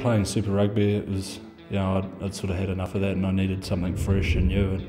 Playing Super Rugby, it was, you know, I'd, I'd sort of had enough of that and I needed something fresh and new. And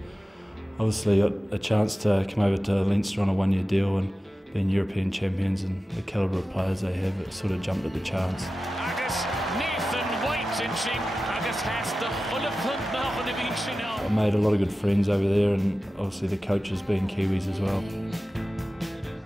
obviously got a chance to come over to Leinster on a one-year deal and being European champions and the calibre of players they have, it sort of jumped at the chance. agus Nathan White in sin agus has the Oliphant nach an a bhín sin á. I made a lot of good friends over there and obviously the coaches being Kiwis as well.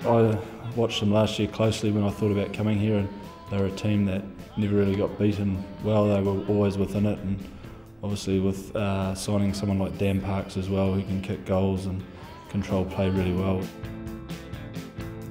I watched them last year closely when I thought about coming here and they were a team that never really got beaten well, they were always within it and obviously with uh, signing someone like Dan Parks as well who can kick goals and control play really well.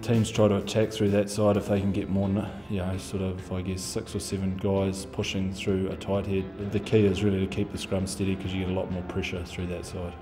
Teams try to attack through that side if they can get more, you know, sort of, I guess, six or seven guys pushing through a tight head. The key is really to keep the scrum steady because you get a lot more pressure through that side.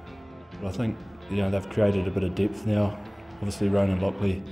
But I think, you know, they've created a bit of depth now. Obviously, Ronan Loughney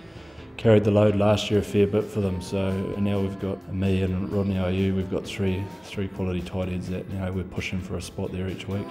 carried the load last year a fair bit for them. So and now we've got me and Rodney Ayew. We've got three three quality tight heads that you know we're pushing for a spot there each week.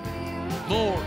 Mór.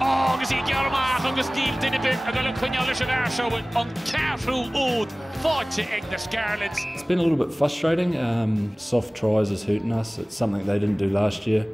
Agus í gearmach agus díl duine bit a go le chuine leis an airseo an ceafrú úd fáte ag na Scarlets. It's been a little bit frustrating. Um, soft tries is hurting us. It's something they didn't do last year.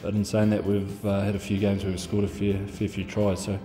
But in saying that, we've uh, had a few games where we've scored a fair, fair few tries. So,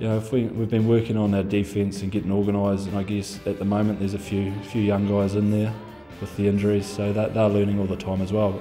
you know, if we, we've been working on our defence and getting organised, and I guess at the moment there's a few few young guys in there with the injuries, so that they're learning all the time as well.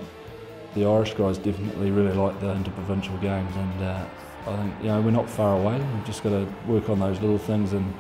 The Irish guys definitely really like the interprovincial games, and uh, I think you know we're not far away. We've just got to work on those little things, and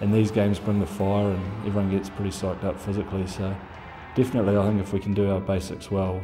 and these games bring the fire, and everyone gets pretty psyched up physically. So definitely, I think if we can do our basics well,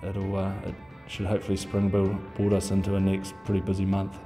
it'll uh, it should hopefully springboard us into a next pretty busy month.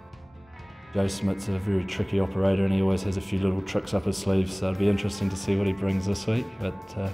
Joe Schmidt's a very tricky operator and he always has a few little tricks up his sleeve, so it'll be interesting to see what he brings this week. But uh,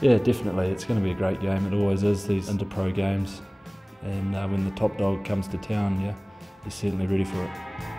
yeah, definitely, it's going to be a great game. It always is, these inter-pro games. And uh, when the top dog comes to town, yeah, he's certainly ready for it.